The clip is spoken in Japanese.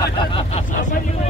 私には。